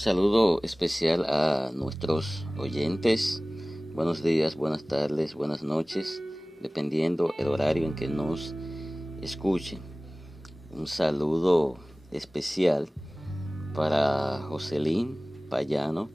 saludo especial a nuestros oyentes. Buenos días, buenas tardes, buenas noches, dependiendo el horario en que nos escuchen. Un saludo especial para Joselín Payano,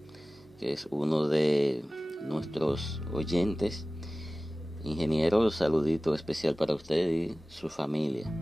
que es uno de nuestros oyentes. Ingeniero, saludito especial para usted y su familia.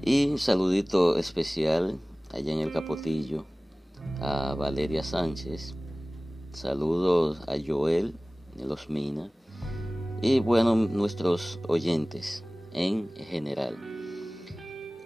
Y un saludito especial allá en el Capotillo a Valeria Sánchez, saludos a Joel de Los Minas y bueno, nuestros oyentes en general.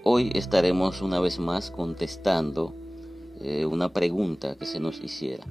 Hoy estaremos una vez más contestando eh, una pregunta que se nos hiciera.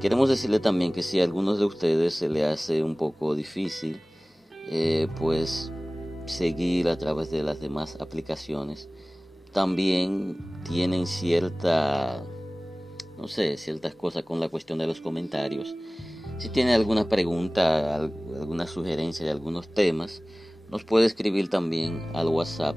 Queremos decirle también que si a algunos de ustedes se le hace un poco difícil, eh, pues seguir a través de las demás aplicaciones, también tienen cierta no sé, ciertas cosas con la cuestión de los comentarios. Si tiene alguna pregunta, alguna sugerencia de algunos temas, nos puede escribir también al WhatsApp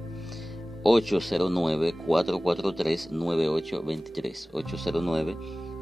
809-443-9823.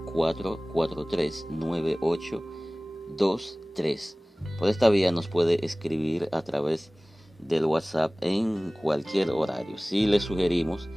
809-443-9823. Por esta vía nos puede escribir a través del WhatsApp en cualquier horario. Si le sugerimos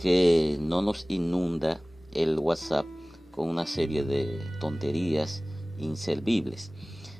que no nos inunda el WhatsApp con una serie de tonterías inservibles.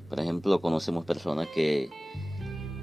Por ejemplo, conocemos personas que,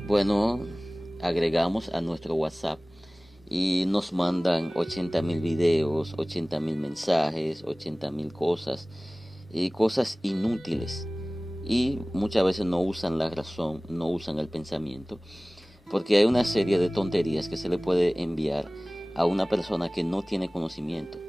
bueno, agregamos a nuestro WhatsApp y nos mandan 80 mil videos, 80 mil mensajes, 80 mil cosas y cosas inútiles. Y muchas veces no usan la razón, no usan el pensamiento, porque hay una serie de tonterías que se le puede enviar a una persona que no tiene conocimiento.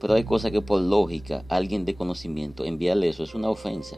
Pero hay cosas que por lógica, alguien de conocimiento, enviarle eso es una ofensa.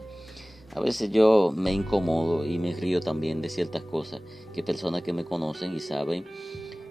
A veces yo me incomodo y me río también de ciertas cosas que personas que me conocen y saben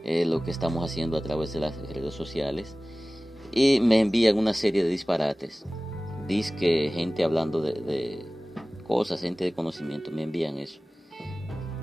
eh, lo que estamos haciendo a través de las redes sociales y me envían una serie de disparates. Dice que gente hablando de, de cosas, gente de conocimiento, me envían eso.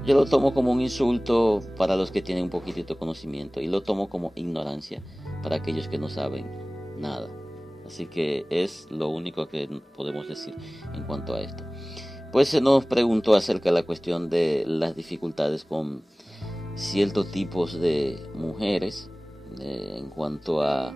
Yo lo tomo como un insulto para los que tienen un poquitito de conocimiento y lo tomo como ignorancia para aquellos que no saben nada. Así que es lo único que podemos decir en cuanto a esto. Pues se nos preguntó acerca de la cuestión de las dificultades con ciertos tipos de mujeres eh, en cuanto a,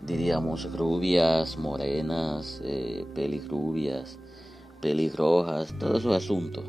diríamos, rubias, morenas, eh, pelirrubias, pelirrojas, todos esos asuntos.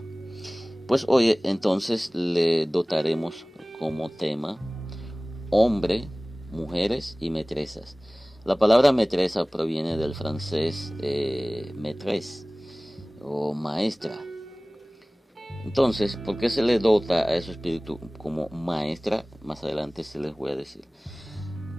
Pues hoy entonces le dotaremos como tema hombre, mujeres y metresas. La palabra metresa proviene del francés eh, maîtresse o maestra. Entonces, ¿por qué se le dota a ese espíritu como maestra? Más adelante se les voy a decir.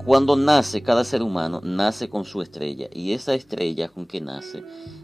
Cuando nace cada ser humano, nace con su estrella y esa estrella con que nace,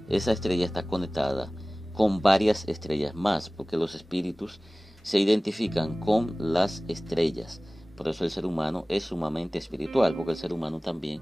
esa estrella está conectada con varias estrellas más, porque los espíritus se identifican con las estrellas. Por eso el ser humano es sumamente espiritual, porque el ser humano también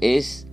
es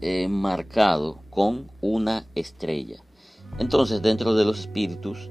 eh, marcado con una estrella. Entonces, dentro de los espíritus,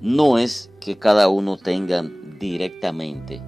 no es que cada uno tenga directamente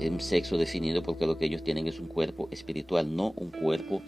un sexo definido, porque lo que ellos tienen es un cuerpo espiritual, no un cuerpo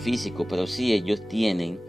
físico, pero sí ellos tienen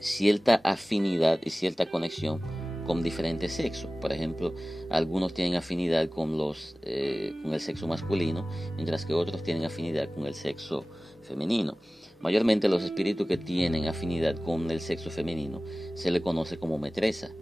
cierta afinidad y cierta conexión con diferentes sexos. Por ejemplo, algunos tienen afinidad con, los, eh, con el sexo masculino, mientras que otros tienen afinidad con el sexo femenino. Mayormente los espíritus que tienen afinidad con el sexo femenino se le conoce como metresa.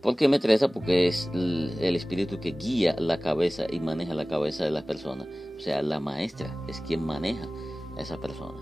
¿Por qué metresa? Porque es el espíritu que guía la cabeza y maneja la cabeza de las personas. O sea, la maestra es quien maneja a esa persona.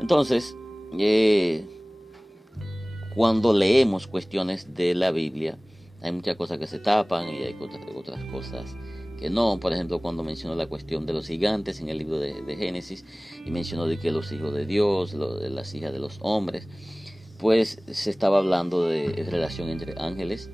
Entonces, eh, cuando leemos cuestiones de la Biblia, hay muchas cosas que se tapan y hay otras, cosas que no. Por ejemplo, cuando mencionó la cuestión de los gigantes en el libro de, Génesis y mencionó de que los hijos de Dios, las hijas de los hombres, pues se estaba hablando de relación entre ángeles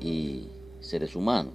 y seres humanos.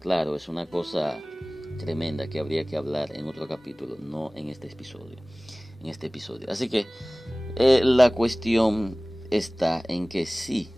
Claro, es una cosa tremenda que habría que hablar en otro capítulo, no en este episodio. En este episodio. Así que eh, la cuestión está en que sí,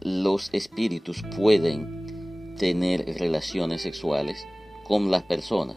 los espíritus pueden tener relaciones sexuales con las personas,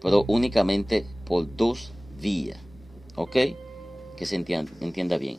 pero únicamente por dos vía. ¿Ok? Que se entienda, bien.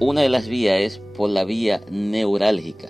Una de las vías es por la vía neurálgica.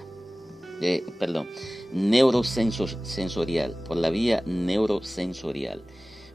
Eh, perdón, neurosensorial. Por la vía neurosensorial.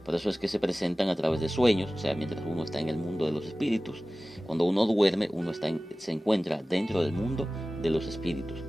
Por eso es que se presentan a través de sueños, o sea, mientras uno está en el mundo de los espíritus. Cuando uno duerme, uno está se encuentra dentro del mundo de los espíritus.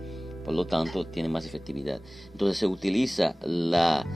Por lo tanto, tiene más efectividad. Entonces se utiliza la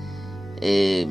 eh,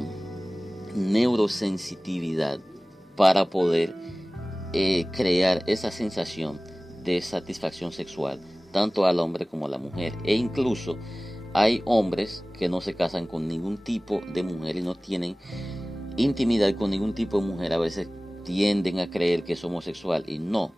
neurosensitividad para poder eh, crear esa sensación de satisfacción sexual, tanto al hombre como a la mujer. E incluso hay hombres que no se casan con ningún tipo de mujer y no tienen intimidad con ningún tipo de mujer a veces tienden a creer que es homosexual y no,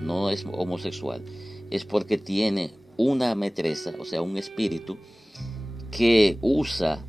no es homosexual. Es porque tiene una metresa, o sea, un espíritu que usa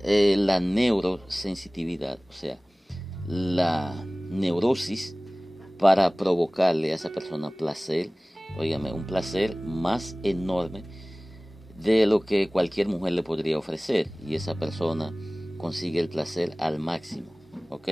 eh, la neurosensitividad, o sea, la neurosis para provocarle a esa persona placer, oígame, un placer más enorme de lo que cualquier mujer le podría ofrecer y esa persona consigue el placer al máximo, ¿ok?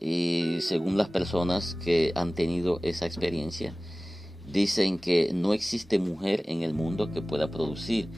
Y según las personas que han tenido esa experiencia, dicen que no existe mujer en el mundo que pueda producir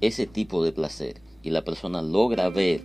ese tipo de placer y la persona logra ver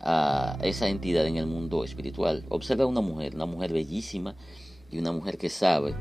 a esa entidad en el mundo espiritual. Observa a una mujer, una mujer bellísima y una mujer que sabe,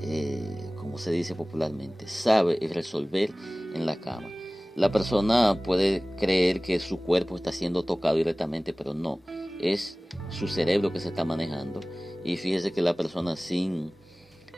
eh, como se dice popularmente, sabe resolver en la cama. La persona puede creer que su cuerpo está siendo tocado directamente, pero no, es su cerebro que se está manejando. Y fíjese que la persona sin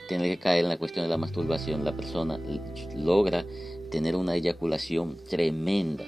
tener que caer en la cuestión de la masturbación, la persona logra tener una eyaculación tremenda.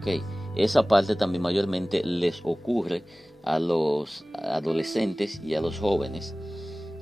¿ok? Esa parte también mayormente les ocurre a los adolescentes y a los jóvenes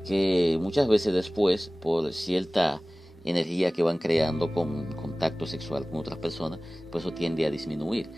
que muchas veces después por cierta energía que van creando con contacto sexual con otras personas, pues eso tiende a disminuir.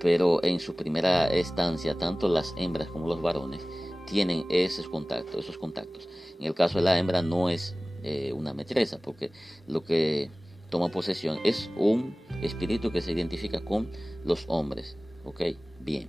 Pero en su primera estancia, tanto las hembras como los varones tienen esos contactos, esos contactos. En el caso de la hembra no es eh, una metresa, porque lo que toma posesión es un espíritu que se identifica con los hombres. ¿Ok? Bien.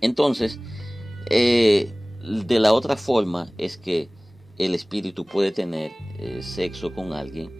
Entonces, eh, de la otra forma es que el espíritu puede tener eh, sexo con alguien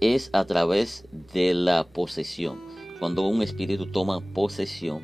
es a través de la posesión. Cuando un espíritu toma posesión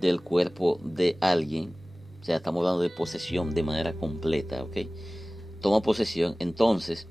del cuerpo de alguien, o sea, estamos hablando de posesión de manera completa, ¿ok? Toma posesión, entonces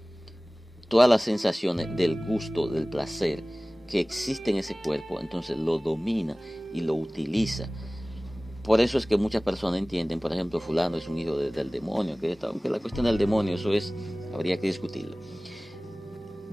todas las sensaciones del gusto, del placer que existe en ese cuerpo, entonces lo domina y lo utiliza por eso es que muchas personas entienden, por ejemplo, fulano es un hijo del demonio, que aunque la cuestión del demonio, eso es, habría que discutirlo.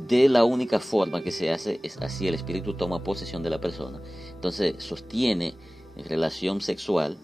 De la única forma que se hace es así, el espíritu toma posesión de la persona. Entonces sostiene relación sexual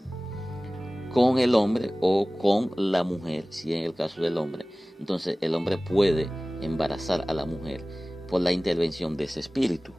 con el hombre o con la mujer, si en el caso del hombre. Entonces el hombre puede embarazar a la mujer por la intervención de ese espíritu.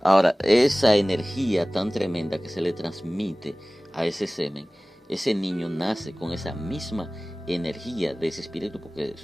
Ahora, esa energía tan tremenda que se le transmite a ese semen, ese niño nace con esa misma energía de ese espíritu porque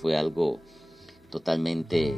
fue algo totalmente eh,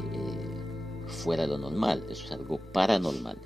fuera de lo normal, eso es algo paranormal.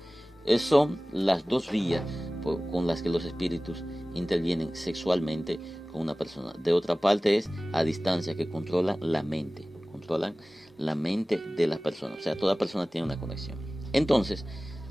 Esas son las dos vías con las que los espíritus intervienen sexualmente con una persona. De otra parte es a distancia que controlan la mente, controlan la mente de las personas. O sea, toda persona tiene una conexión. Entonces,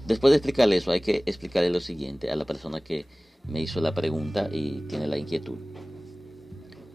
después de explicarle eso, hay que explicarle lo siguiente a la persona que me hizo la pregunta y tiene la inquietud.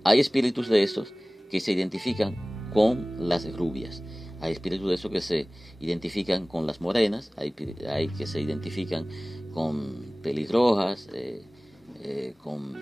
Hay espíritus de estos que se identifican con las rubias. Hay espíritus de estos que se identifican con las morenas. Hay, que se identifican con pelirrojas, eh, eh, con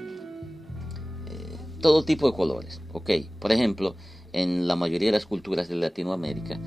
eh, todo tipo de colores. ¿ok? Por ejemplo, en la mayoría de las culturas de Latinoamérica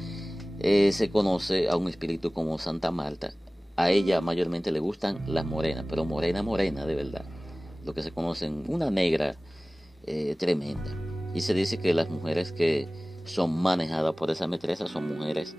se conoce a un espíritu como Santa Marta, a ella mayormente le gustan las morenas, pero morena, morena de verdad. Lo que se conocen, una negra eh, tremenda. Y se dice que las mujeres que son manejadas por esa metresa son mujeres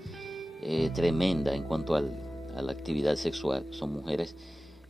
eh, tremendas en cuanto a la actividad sexual. Son mujeres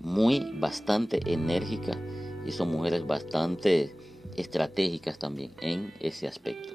muy, bastante enérgicas y son mujeres bastante estratégicas también en ese aspecto.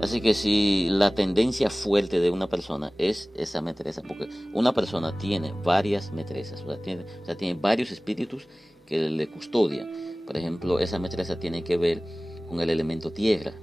Así que si la tendencia fuerte de una persona es esa metresa, porque una persona tiene varias metresas, o sea, tiene, varios espíritus que le custodian. Por ejemplo, esa metresa tiene que ver con el elemento tierra,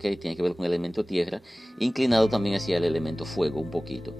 tiene que ver con el elemento tierra, inclinado también hacia el elemento fuego un poquito,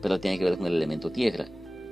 pero tiene que ver con el elemento tierra.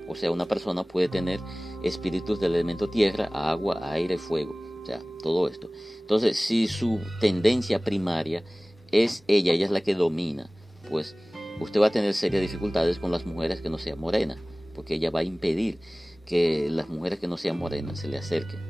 O sea, una persona puede tener espíritus del elemento tierra, agua, aire, fuego, o sea, todo esto. Entonces, si su tendencia primaria es ella, ella es la que domina, pues usted va a tener serias dificultades con las mujeres que no sean morenas, porque ella va a impedir que las mujeres que no sean morenas se le acerquen.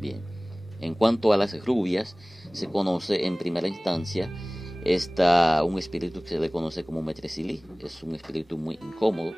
Bien. En cuanto a las rubias, se conoce en primera instancia está un espíritu que se le conoce como Metresili, es un espíritu muy incómodo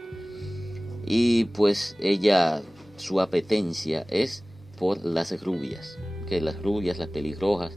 y pues ella su apetencia es por las rubias, que las rubias, las pelirrojas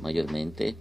mayormente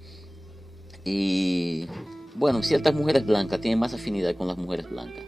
y bueno, ciertas mujeres blancas tienen más afinidad con las mujeres blancas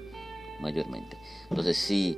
mayormente. Entonces si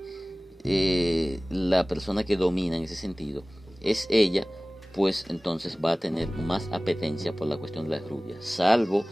eh, la persona que domina en ese sentido es ella, pues entonces va a tener más apetencia por la cuestión de las rubias, salvo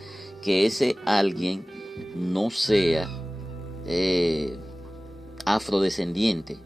que ese alguien no sea eh, afrodescendiente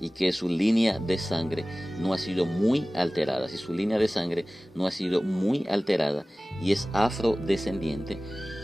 y que su línea de sangre no ha sido muy alterada. Si su línea de sangre no ha sido muy alterada y es afrodescendiente,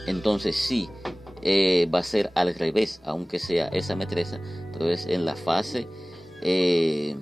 entonces sí eh, va a ser al revés, aunque sea esa metresa, pero es en la fase, eh,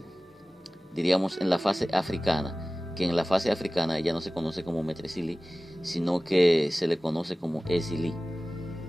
diríamos, en la fase africana que en la fase africana ya no se conoce como Metresili, sino que se le conoce como Esili,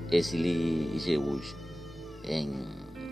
Esili Jewush, en,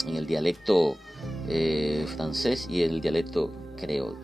en el dialecto eh, francés y el dialecto creol,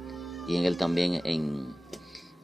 y en el también en,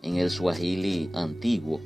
en el Swahili antiguo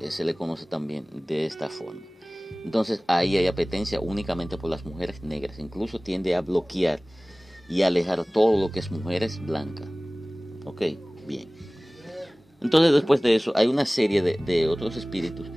eh, se le conoce también de esta forma. Entonces ahí hay apetencia únicamente por las mujeres negras, incluso tiende a bloquear y alejar todo lo que es mujeres blancas. Ok, bien. Entonces después de eso hay una serie de, otros espíritus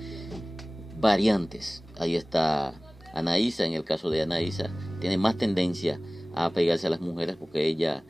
variantes. Ahí está Anaísa, en el caso de Anaísa, tiene más tendencia a apegarse a las mujeres porque ella,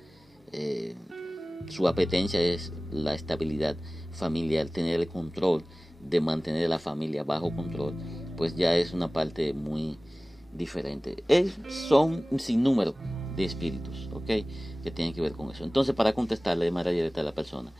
eh, su apetencia es la estabilidad familiar, tener el control de mantener la familia bajo control, pues ya es una parte muy diferente. son un sinnúmero de espíritus, ¿ok? Que tienen que ver con eso. Entonces, para contestarle de manera directa a la persona,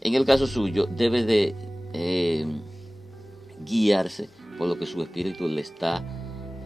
en el caso suyo, debe de eh, guiarse por lo que su espíritu le está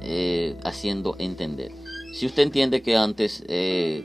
eh, haciendo entender. Si usted entiende que antes eh,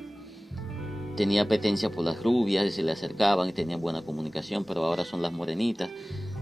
tenía apetencia por las rubias y se le acercaban y tenían buena comunicación, pero ahora son las morenitas,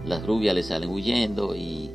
las rubias le salen huyendo y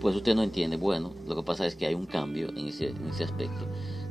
pues usted no entiende. Bueno, lo que pasa es que hay un cambio en ese, en ese aspecto.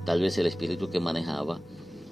Tal vez el espíritu que manejaba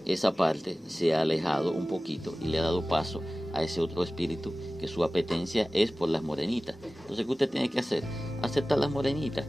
esa parte se ha alejado un poquito y le ha dado paso a ese otro espíritu que su apetencia es por las morenitas. Entonces, ¿qué usted tiene que hacer? Aceptar las morenitas.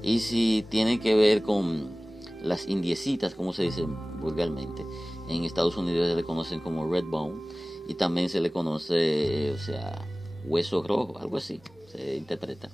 Y si tiene que ver con las indiecitas, como se dice vulgarmente, en Estados Unidos se le conocen como red bone y también se le conoce, o sea, hueso rojo, algo así, se interpreta.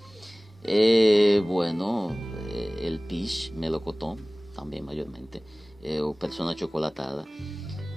Eh, bueno, eh, el pish, melocotón, también mayormente, eh, o persona chocolatada.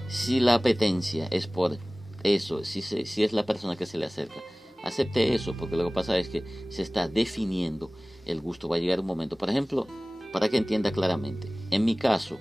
Si la apetencia es por eso, si, si es la persona que se le acerca, acepte eso, porque lo que pasa es que se está definiendo el gusto. Va a llegar un momento, por ejemplo, para que entienda claramente, en mi caso,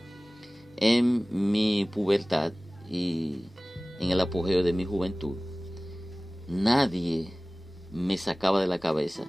en mi pubertad y en el apogeo de mi juventud, nadie me sacaba de la cabeza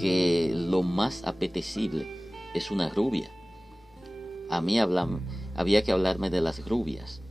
que lo más apetecible es una rubia. A mí había que hablarme de las rubias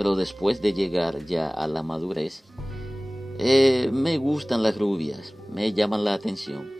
pero después de llegar ya a la madurez, eh, me gustan las rubias, me llaman la atención.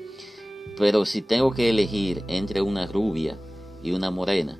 Pero si tengo que elegir entre una rubia y una morena,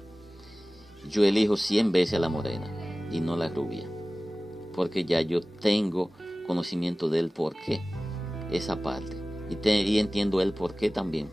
yo elijo 100 veces a la morena y no la rubia. Porque ya yo tengo conocimiento del por qué, esa parte. Y, entiendo el por qué también.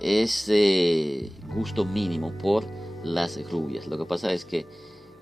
Ese gusto mínimo por las rubias. Lo que pasa es que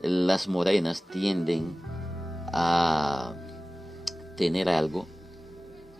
las morenas tienden a tener algo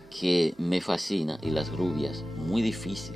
que me fascina y las rubias, muy difícil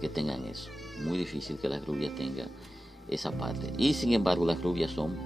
que tengan eso, muy difícil que las rubias tengan esa parte. Y sin embargo las rubias son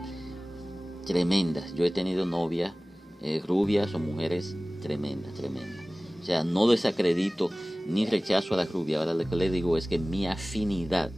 tremendas. Yo he tenido novias eh, rubias o mujeres tremendas, tremendas. O sea, no desacredito ni rechazo a las rubias. Ahora lo que le digo es que mi afinidad,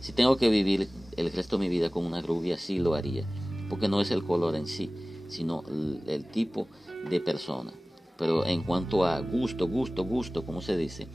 si tengo que vivir el resto de mi vida con una rubia sí lo haría, porque no es el color en sí, sino el, tipo de persona. Pero en cuanto a gusto, gusto, gusto, como se dice,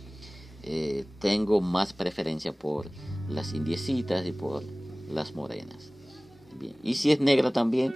eh, tengo más preferencia por las indiecitas y por las morenas. Bien. Y si es negra también,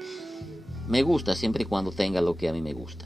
me gusta siempre y cuando tenga lo que a mí me gusta.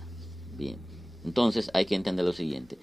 Bien. Entonces hay que entender lo siguiente.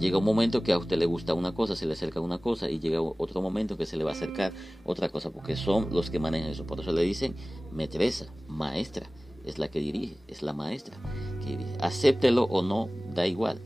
Llega un momento que a usted le gusta una cosa, se le acerca una cosa y llega otro momento que se le va a acercar otra cosa, porque son los que manejan eso. Por eso le dicen metresa, maestra, es la que dirige, es la maestra dirige. Acéptelo o no, da igual,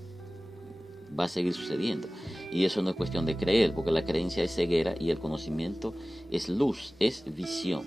va a seguir sucediendo. Y eso no es cuestión de creer, porque la creencia es ceguera y el conocimiento es luz, es visión.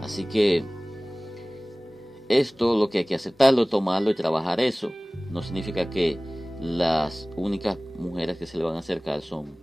Así que esto lo que hay que aceptarlo, tomarlo y trabajar eso, no significa que las únicas mujeres que se le van a acercar son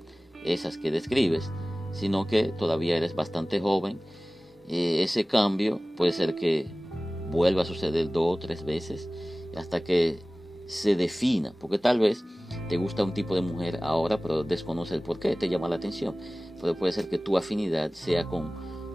esas que describes, sino que todavía eres bastante joven. Eh, ese cambio puede ser que vuelva a suceder dos o tres veces hasta que se defina, porque tal vez te gusta un tipo de mujer ahora, pero desconoce el por qué, te llama la atención. Pero puede ser que tu afinidad sea con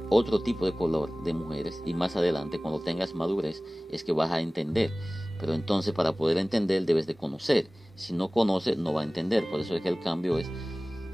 otro tipo de color de mujeres y más adelante, cuando tengas madurez, es que vas a entender. Pero entonces para poder entender debes de conocer. Si no conoce, no va a entender. Por eso es que el cambio es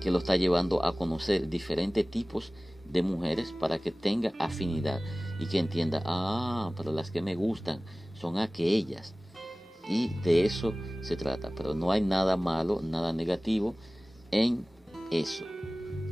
que lo está llevando a conocer diferentes tipos de mujeres para que tenga afinidad y que entienda, ah, pero las que me gustan son aquellas. Y de eso se trata. Pero no hay nada malo, nada negativo en eso.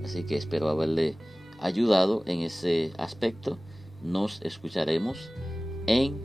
Así que espero haberle ayudado en ese aspecto. Nos escucharemos en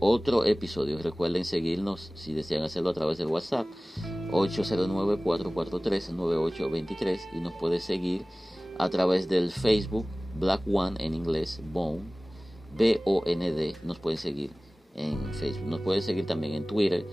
otro episodio. Recuerden seguirnos si desean hacerlo a través del WhatsApp 809-443-9823 y nos puede seguir a través del Facebook Black One en inglés, Bone, B-O-N-D, nos pueden seguir en Facebook. Nos pueden seguir también en Twitter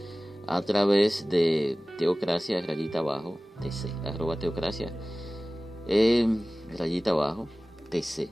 a través de Teocracia, rayita abajo, TC, arroba Teocracia, eh, rayita abajo, TC.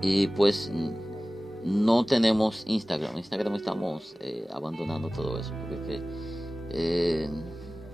Y pues no tenemos Instagram. Instagram estamos eh, abandonando todo eso porque eh,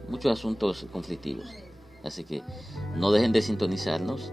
muchos asuntos conflictivos. Así que no dejen de sintonizarnos.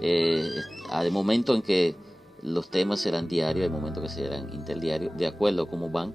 Eh, al momento en que los temas serán diarios, al momento que serán interdiarios, de acuerdo a cómo van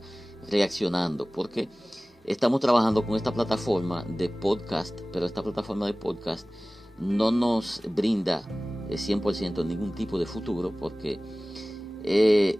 reaccionando. Porque estamos trabajando con esta plataforma de podcast, pero esta plataforma de podcast no nos brinda 100% eh, ningún tipo de futuro porque eh,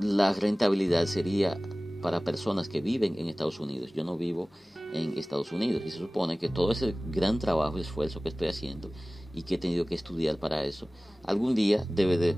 la rentabilidad sería para personas que viven en Estados Unidos. Yo no vivo en Estados Unidos y se supone que todo ese gran trabajo y esfuerzo que estoy haciendo y que he tenido que estudiar para eso, algún día debe de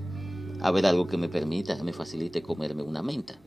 haber algo que me permita, me facilite comerme una menta.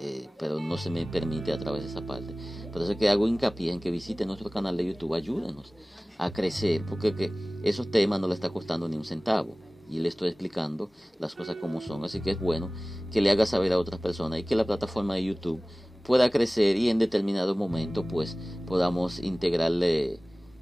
Eh, pero no se me permite a través de esa parte. Por eso es que hago hincapié en que visite nuestro canal de YouTube, ayúdenos a crecer, porque que esos temas no le está costando ni un centavo y le estoy explicando las cosas como son, así que es bueno que le haga saber a otras personas y que la plataforma de YouTube pueda crecer y en determinado momento pues podamos integrarle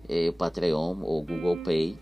eh, Patreon o Google Pay,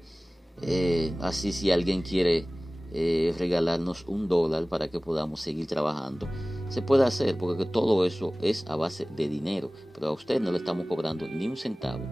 eh, así si alguien quiere eh, regalarnos un dólar para que podamos seguir trabajando. Se puede hacer porque todo eso es a base de dinero, pero a usted no le estamos cobrando ni un centavo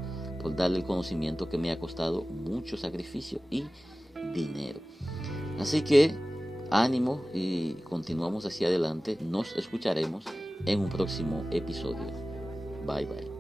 por darle el conocimiento que me ha costado mucho sacrificio y dinero. Así que ánimo y continuamos hacia adelante. Nos escucharemos en un próximo episodio. Bye bye.